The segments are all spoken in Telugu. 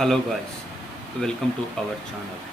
Hello guys welcome to our channel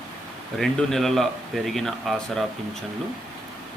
రెండు నెలల పెరిగిన ఆసరా పింఛన్లు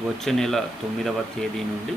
వచ్చే నెల తొమ్మిదవ తేదీ నుండి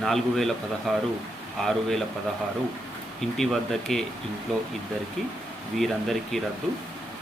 నాలుగు వేల పదహారు ఆరు వేల పదహారు ఇంటి వద్దకే ఇంట్లో ఇద్దరికి వీరందరికీ రద్దు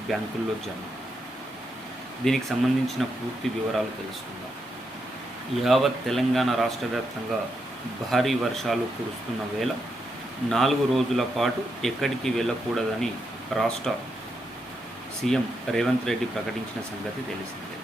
బ్యాంకుల్లో జమ. దీనికి సంబంధించిన పూర్తి వివరాలు తెలుసుకుందాం. యావత్ తెలంగాణ రాష్ట్ర వ్యాప్తంగా భారీ వర్షాలు కురుస్తున్న వేళ నాలుగు రోజుల పాటు ఎక్కడికి వెళ్ళకూడదని రాష్ట్ర సీఎం రేవంత్ రెడ్డి ప్రకటించిన సంగతి తెలిసిందే.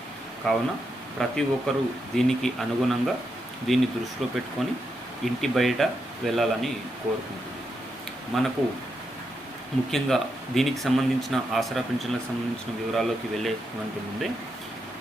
కావున ప్రతి ఒక్కరూ దీనికి అనుగుణంగా దీన్ని దృష్టిలో పెట్టుకొని ఇంటి బయట వెళ్ళాలని కోరుకుంటుంది మనకు ముఖ్యంగా దీనికి సంబంధించిన ఆసరా పెన్షన్లకు సంబంధించిన వివరాల్లోకి వెళ్ళేటువంటి ముందే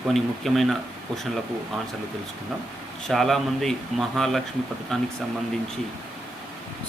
కొన్ని ముఖ్యమైన క్వశ్చన్లకు ఆన్సర్లు తెలుసుకుందాం. చాలామంది మహాలక్ష్మి పథకానికి సంబంధించి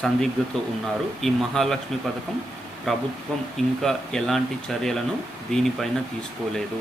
సందిగ్ధతో ఉన్నారు. ఈ మహాలక్ష్మి పథకం ప్రభుత్వం ఇంకా ఎలాంటి చర్యలను దీనిపైన తీసుకోలేదు.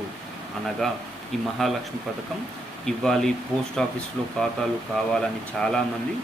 అనగా ఈ మహాలక్ష్మి పథకం ఇవ్వాలి పోస్ట్ ఆఫీస్లో ఖాతాలు కావాలని చాలామంది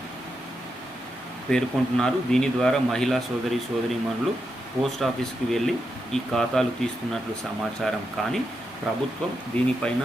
పేర్కొంటున్నారు. దీని ద్వారా మహిళా సోదరి సోదరిమణులు పోస్ట్ ఆఫీస్కి వెళ్ళి ఈ ఖాతాలు తీస్తున్నట్లు సమాచారం. కానీ ప్రభుత్వం దీనిపైన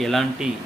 ఎలాంటి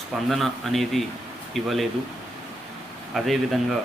స్పందన అనేది ఇవ్వలేదు. అదేవిధంగా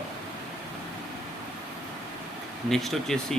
నెక్స్ట్ వచ్చేసి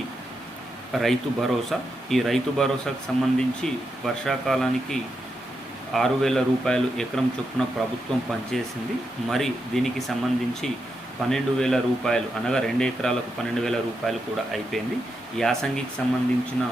రైతు భరోసా. ఈ రైతు భరోసాకు సంబంధించి వర్షాకాలానికి ఆరు వేల రూపాయలు ఎకరం చొప్పున ప్రభుత్వం పనిచేసింది. మరి దీనికి సంబంధించి పన్నెండు వేల రూపాయలు అనగా రెండు ఎకరాలకు పన్నెండు వేల రూపాయలు కూడా అయిపోయింది. యాసంగికి సంబంధించిన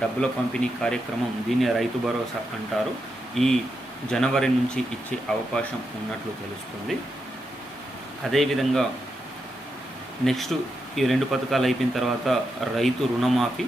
డబ్బుల పంపిణీ కార్యక్రమం దీన్ని రైతు భరోసా అంటారు. ఈ జనవరి నుంచి ఇచ్చే అవకాశం ఉన్నట్లు తెలుస్తుంది. అదేవిధంగా నెక్స్ట్ ఈ రెండు పథకాలు అయిపోయిన తర్వాత రైతు రుణమాఫీ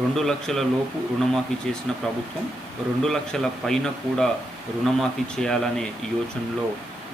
రెండు లక్షల లోపు రుణమాఫీ చేసిన ప్రభుత్వం రెండు లక్షల పైన కూడా రుణమాఫీ చేయాలనే యోచనలో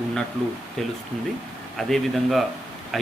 ఉన్నట్లు తెలుస్తుంది. అదేవిధంగా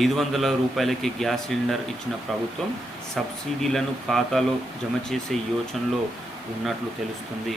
ఐదు వందల రూపాయలకి గ్యాస్ సిలిండర్ ఇచ్చిన ప్రభుత్వం సబ్సిడీలను ఖాతాలో జమ చేసే యోచనలో ఉన్నట్లు తెలుస్తుంది.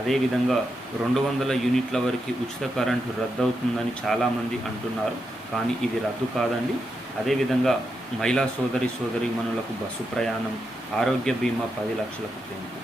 అదేవిధంగా రెండు వందల యూనిట్ల వరకు ఉచిత కరెంటు రద్దవుతుందని చాలామంది అంటున్నారు. కానీ ఇది రద్దు కాదండి. అదేవిధంగా మహిళా సోదరి సోదరి మనులకు బస్సు ప్రయాణం ఆరోగ్య బీమా పది లక్షలకు పెంపు.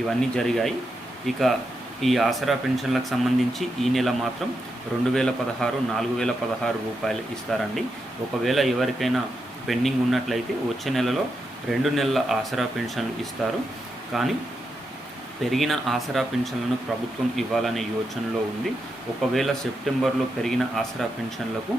ఇవన్నీ జరిగాయి. ఇక ఈ ఆసరా పెన్షన్లకు సంబంధించి ఈ నెల మాత్రం రెండు వేల పదహారు నాలుగు వేల పదహారు రూపాయలు ఇస్తారండి. ఒకవేళ ఎవరికైనా పెండింగ్ ఉన్నట్లయితే వచ్చే నెలలో రెండు నెలల ఆసరా పెన్షన్లు ఇస్తారు. కానీ పెరిగిన ఆసరా పెన్షన్లను ప్రభుత్వం ఇవ్వాలనే యోచనలో ఉంది. ఒకవేళ సెప్టెంబర్లో పెరిగిన ఆసరా పెన్షన్లకు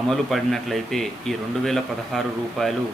అమలు పడినట్లయితే ఈ రెండు వేల పదహారు రూపాయలు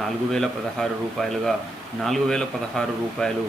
నాలుగు వేల పదహారు రూపాయలుగా నాలుగు వేల పదహారు రూపాయలు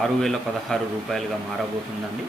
ఆరు వేల పదహారు రూపాయలుగా మారబోతుందండి.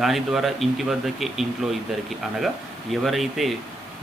దాని ద్వారా ఇంటి వద్దకే ఇంట్లో ఇద్దరికి అనగా ఎవరైతే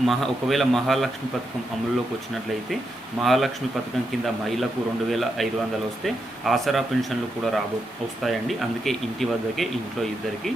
మహా ఒకవేళ మహాలక్ష్మి పథకం అమల్లోకి వచ్చినట్లయితే మహాలక్ష్మి పథకం కింద మహిళకు రెండు వేల ఐదు వందలు వస్తే ఆసరా పెన్షన్లు కూడా రాబో వస్తాయండి. అందుకే ఇంటి వద్దకే ఇంట్లో ఇద్దరికి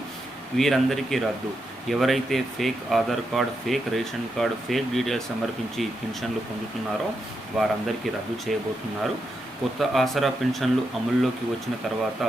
వీరందరికీ రద్దు. ఎవరైతే fake Aadhaar card fake ration card fake details సమర్పించి పెన్షన్లు పొందుతున్నారో వారందరికీ రద్దు చేయబోతున్నారు. కొత్త ఆసరా పెన్షన్లు అమల్లోకి వచ్చిన తర్వాత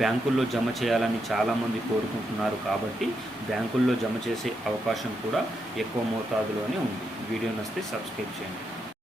బ్యాంకుల్లో జమ చేయాలని చాలామంది కోరుకుంటున్నారు కాబట్టి బ్యాంకుల్లో జమ చేసే అవకాశం కూడా ఎక్కువ మోతాదులోనే ఉంది. వీడియో నస్తే సబ్స్క్రైబ్ చేయండి.